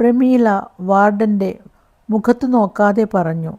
പ്രമീള വാർഡന്റെ മുഖത്തു നോക്കാതെ പറഞ്ഞു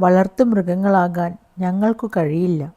വളർത്തു മൃഗങ്ങളാകാൻ ഞങ്ങൾക്കു കഴിയില്ല.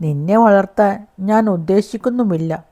നിന്നെ വളർത്താൻ ഞാൻ ഉദ്ദേശിക്കുന്നുമില്ല.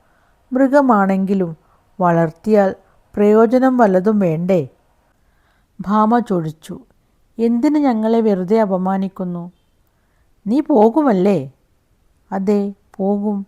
മൃഗമാണെങ്കിലും വളർത്തിയാൽ പ്രയോജനം വല്ലതും വേണ്ടേ ഭാമ ചൊടിച്ചു എന്തിന് ഞങ്ങളെ വെറുതെ അപമാനിക്കുന്നു? നീ പോകുമല്ലേ അതെ പോകും.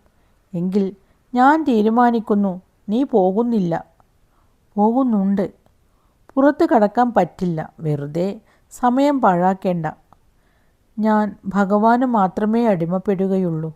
എങ്കിൽ ഞാൻ തീരുമാനിക്കുന്നു നീ പോകുന്നില്ല. പോകുന്നുണ്ട്. പുറത്ത് കടക്കാൻ പറ്റില്ല. വെറുതെ സമയം പാഴാക്കേണ്ട. ഞാൻ ഭഗവാന് മാത്രമേ അടിമപ്പെടുകയുള്ളൂ.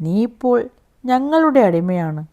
നീ ഇപ്പോൾ ഞങ്ങളുടെ അടിമയാണ്.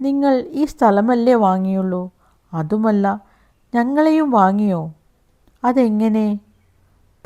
നിങ്ങൾ ഈ സ്ഥലമല്ലേ വാങ്ങിയുള്ളൂ? അതുമല്ല ഞങ്ങളെയും വാങ്ങിയോ? അതെങ്ങനെ?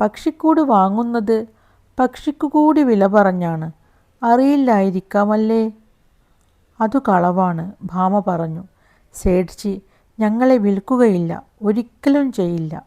പക്ഷിക്കൂട് വാങ്ങുന്നത് പക്ഷിക്കു കൂടി വില പറഞ്ഞാണ്. അറിയില്ലായിരിക്കാമല്ലേ? അതു കളവാണ് ഭാമ പറഞ്ഞു. സേഠ്ജി ഞങ്ങളെ വിൽക്കുകയില്ല ഒരിക്കലും ചെയ്യില്ല.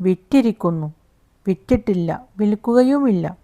വിറ്റിരിക്കുന്നു വിറ്റിട്ടില്ല വിൽക്കുകയുമില്ല.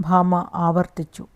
ഭാമ ആവർത്തിച്ചു.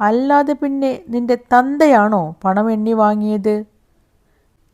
അല്ലാതെ പിന്നെ നിന്റെ തന്തയാണോ പണം എണ്ണി വാങ്ങിയത്?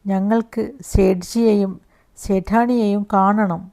ഞങ്ങൾക്ക് സേഠ്ജിയെയും സേഠാണിയെയും കാണണം.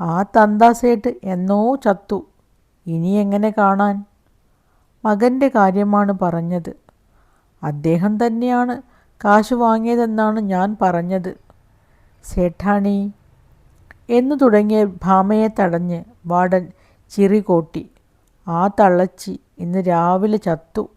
ആ തന്ത സേട്ട് എന്നോ ചത്തു. ഇനി എങ്ങനെ കാണാൻ? മകന്റെ കാര്യമാണ് പറഞ്ഞത്. അദ്ദേഹം തന്നെയാണ് കാശ് വാങ്ങിയതെന്നാണ് ഞാൻ പറഞ്ഞത്. സേഠാണി. എന്നു തുടങ്ങിയ ഭാമയെ തടഞ്ഞ് വാടൻ ചിറി കോട്ടി. ആ തള്ളച്ചി ഇന്ന് രാവിലെ ചത്തു.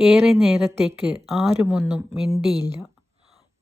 ഏറെ നേരത്തേക്ക് ആരുമൊന്നും മിണ്ടിയില്ല.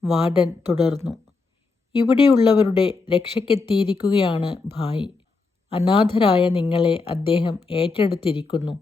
വാർഡൻ തുടർന്നു. ഇവിടെയുള്ളവരുടെ രക്ഷയ്ക്കെത്തിയിരിക്കുകയാണ് ഭായി. അനാഥരായ നിങ്ങളെ അദ്ദേഹം ഏറ്റെടുത്തിരിക്കുന്നു.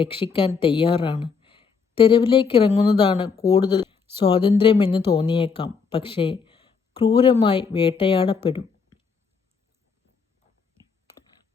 രക്ഷിക്കാൻ തയ്യാറാണ്. തെരുവിലേക്കിറങ്ങുന്നതാണ് കൂടുതൽ സ്വാതന്ത്ര്യമെന്ന് തോന്നിയേക്കാം. പക്ഷേ ക്രൂരമായി വേട്ടയാടപ്പെടും.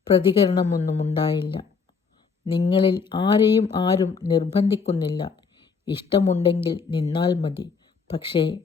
പ്രതികരണമൊന്നും ഉണ്ടായില്ല നിങ്ങളിൽ ആരെയും ആരും നിർബന്ധിക്കുന്നില്ല. ഇഷ്ടമുണ്ടെങ്കിൽ നിന്നാൽ മതി. പക്ഷേ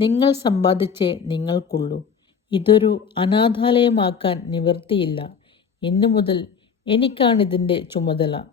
നിങ്ങൾ സമ്പാദിച്ചേ നിങ്ങൾക്കുള്ളൂ. ഇതൊരു അനാഥാലയമാക്കാൻ നിവൃത്തിയില്ല. ഇന്നു മുതൽ എനിക്കാണിതിന്റെ ചുമതല.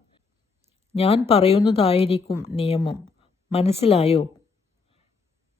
ഞാൻ പറയുന്നതായിരിക്കും നിയമം. മനസ്സിലായോ?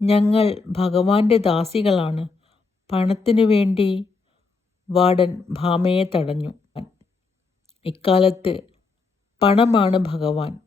ഞങ്ങൾ ഭഗവാന്റെ ദാസികളാണ്. പണത്തിനു വേണ്ടി വാടൻ ഭാമയെ തടഞ്ഞു. ഇക്കാലത്ത് പണമാണ് ഭഗവാൻ.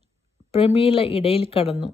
പ്രമീള ഇടയിൽ കടന്നു.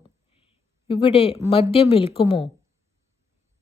ഇവിടെ മദ്യം വിൽക്കുമോ?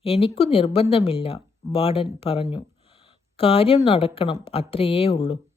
എനിക്കു നിർബന്ധമില്ല വാടൻ പറഞ്ഞു. കാര്യം നടക്കണം അത്രയേ ഉള്ളൂ.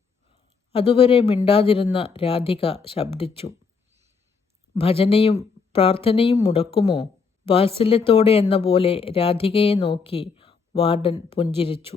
അതുവരെ മിണ്ടാതിരുന്ന രാധിക ശബ്ദിച്ചു. ഭജനയും പ്രാർത്ഥനയും മുടക്കുമോ? വാത്സല്യത്തോടെ എന്ന പോലെ രാധികയെ നോക്കി വാർഡൻ പുഞ്ചിരിച്ചു.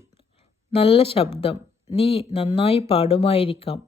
നല്ല ശബ്ദം. നീ നന്നായി പാടുമായിരിക്കാം.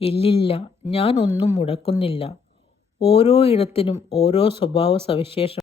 ഇല്ലില്ല ഞാൻ ഒന്നും മുടക്കുന്നില്ല. ഓരോ ഇടത്തിനും ഓരോ സ്വഭാവ സവിശേഷം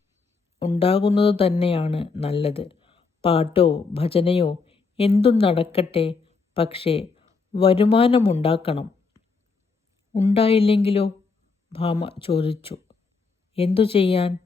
ഉണ്ടാകുന്നത് തന്നെയാണ് നല്ലത്. പാട്ടോ ഭജനയോ എന്തും നടക്കട്ടെ. പക്ഷേ വരുമാനമുണ്ടാക്കണം. ഉണ്ടായില്ലെങ്കിലോ? ഭാമ ചോദിച്ചു. എന്തു ചെയ്യാൻ?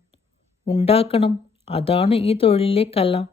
ഉണ്ടാക്കണം. അതാണ് ഈ തൊഴിലിലെ കല.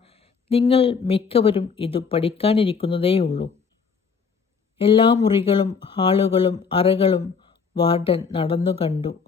നിങ്ങൾ മിക്കവരും ഇത് പഠിക്കാനിരിക്കുന്നതേയുള്ളൂ. എല്ലാ മുറികളും ഹാളുകളും അറകളും വാർഡൻ നടന്നു കണ്ടു.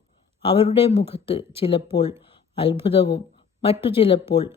അവരുടെ മുഖത്ത് ചിലപ്പോൾ അത്ഭുതവും മറ്റു ചിലപ്പോൾ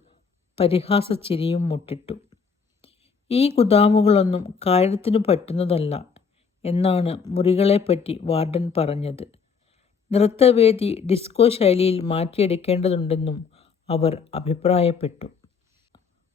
പരിഹാസച്ചിരിയും മുട്ടിട്ടു. ഈ ഗുദാമുകളൊന്നും കാര്യത്തിന് പറ്റുന്നതല്ല എന്നാണ് മുറികളെപ്പറ്റി വാർഡൻ പറഞ്ഞത്. നൃത്തവേദി ഡിസ്കോ ശൈലിയിൽ മാറ്റിയെടുക്കേണ്ടതുണ്ടെന്നും അവർ അഭിപ്രായപ്പെട്ടു.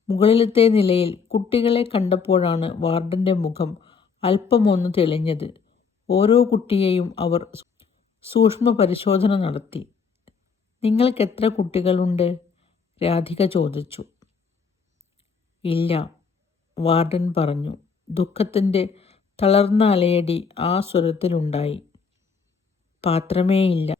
മുകളിലത്തെ നിലയിൽ കുട്ടികളെ കണ്ടപ്പോഴാണ് വാർഡന്റെ മുഖം അല്പമൊന്ന് തെളിഞ്ഞത്. ഓരോ കുട്ടിയെയും അവർ സൂക്ഷ്മ പരിശോധന നടത്തി. നിങ്ങൾക്കെത്ര കുട്ടികളുണ്ട്? രാധിക ചോദിച്ചു. ഇല്ല വാർഡൻ പറഞ്ഞു. ദുഃഖത്തിന്റെ തളർന്ന അലയടി ആ സ്വരത്തിലുണ്ടായി പാത്രമേയില്ല.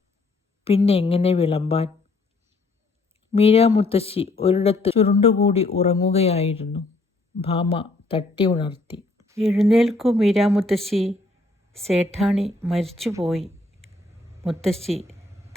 പിന്നെ എങ്ങനെ വിളമ്പാൻ? മീരാ മുത്തശ്ശി ഒരിടത്ത് ചുരുണ്ടുകൂടി ഉറങ്ങുകയായിരുന്നു. ഭാമ തട്ടി ഉണർത്തി. എഴുന്നേൽക്കൂ മീരാ മുത്തശ്ശി. സേഠാണി മരിച്ചുപോയി. മുത്തശ്ശി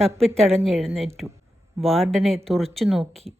തപ്പിത്തടഞ്ഞെഴുന്നേറ്റു. വാർഡനെ തുറച്ചു നോക്കി.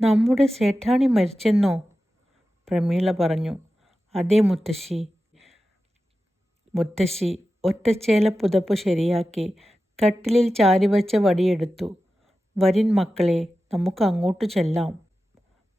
നമ്മുടെ സേഠാണി മരിച്ചെന്നോ? പ്രമീള പറഞ്ഞു. അതേ മുത്തശ്ശി. മുത്തശ്ശി ഒറ്റച്ചേല പുതപ്പ് ശരിയാക്കി കട്ടിലിൽ ചാരിവച്ച വടിയെടുത്തു. വരിൻ മക്കളെ നമുക്ക് അങ്ങോട്ട് ചെല്ലാം.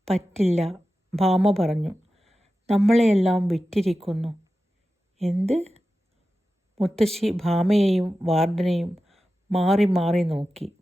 പറ്റില്ല ഭാമ പറഞ്ഞു. നമ്മളെയെല്ലാം വിറ്റിരിക്കുന്നു. എന്ത്? മുത്തശ്ശി ഭാമയെയും വാർഡനെയും മാറി മാറി നോക്കി.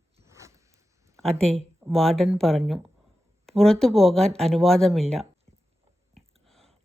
അതെ വാർഡൻ പറഞ്ഞു. പുറത്തു പോകാൻ അനുവാദമില്ല.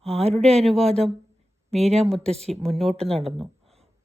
ആരുടെ അനുവാദം? മീര മുത്തശ്ശി മുന്നോട്ട് നടന്നു.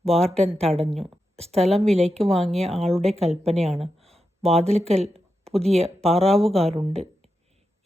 വാർഡൻ തടഞ്ഞു. സ്ഥലം വിലയ്ക്ക് വാങ്ങിയ ആളുടെ കൽപ്പനയാണ്. വാതിൽക്കൽ പുതിയ പാറാവുകാരുണ്ട്.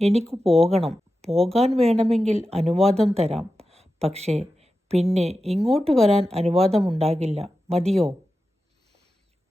എനിക്ക് പോകണം. പോകാൻ വേണമെങ്കിൽ അനുവാദം തരാം. പക്ഷേ പിന്നെ ഇങ്ങോട്ട് വരാൻ അനുവാദമുണ്ടാകില്ല. മതിയോ?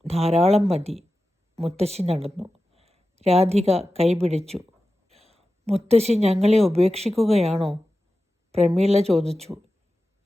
ധാരാളം മതി. മുത്തശ്ശി നടന്നു. രാധിക കൈപിടിച്ചു. മുത്തശ്ശി ഞങ്ങളെ ഉപേക്ഷിക്കുകയാണോ? പ്രമീള ചോദിച്ചു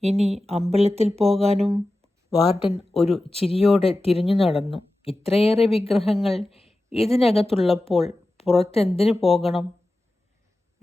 ഇനി അമ്പലത്തിൽ പോകാനും? വാർഡൻ ഒരു ചിരിയോടെ തിരിഞ്ഞു നടന്നു. ഇത്രയേറെ വിഗ്രഹങ്ങൾ ഇതിനകത്തുള്ളപ്പോൾ പുറത്തെന്തിനു പോകണം?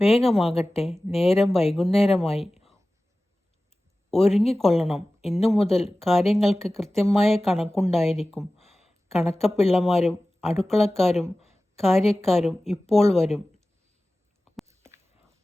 വേഗമാകട്ടെ നേരം വൈകുന്നേരമായി. ഒരുങ്ങിക്കൊള്ളണം. ഇന്നു മുതൽ കാര്യങ്ങൾക്ക് കൃത്യമായ കണക്കുണ്ടായിരിക്കും. കണക്കപ്പിള്ളമാരും അടുക്കളക്കാരും കാര്യക്കാരും ഇപ്പോൾ വരും.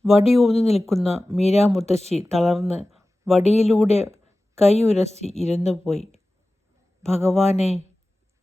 വടിയൂന്നി നിൽക്കുന്ന മീരാ മുത്തശ്ശി തളർന്ന് വടിയിലൂടെ കൈയുരസി ഇരുന്നു പോയി. ഭഗവാനെ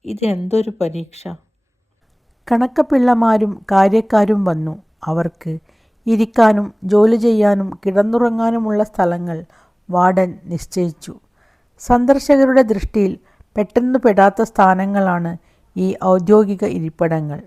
ഇതെന്തൊരു പരീക്ഷ! കണക്കപ്പിള്ളമാരും കാര്യക്കാരും വന്നു. അവർക്ക് ഇരിക്കാനും ജോലി ചെയ്യാനും കിടന്നുറങ്ങാനുമുള്ള സ്ഥലങ്ങൾ വാർഡൻ നിശ്ചയിച്ചു. സന്ദർശകരുടെ ദൃഷ്ടിയിൽ പെട്ടെന്ന് പെടാത്ത സ്ഥാനങ്ങളാണ് ഈ ഔദ്യോഗിക ഇരിപ്പിടങ്ങൾ.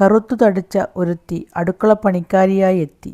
കറുത്തു തടിച്ച ഒരുത്തി അടുക്കളപ്പണിക്കാരിയായി എത്തി.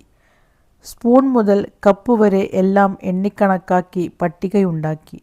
സ്പൂൺ മുതൽ കപ്പ് വരെ എല്ലാം എണ്ണിക്കണക്കാക്കി പട്ടികയുണ്ടാക്കി.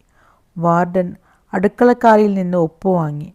വാർഡൻ അടുക്കളക്കാരിൽ നിന്ന് ഒപ്പുവാങ്ങി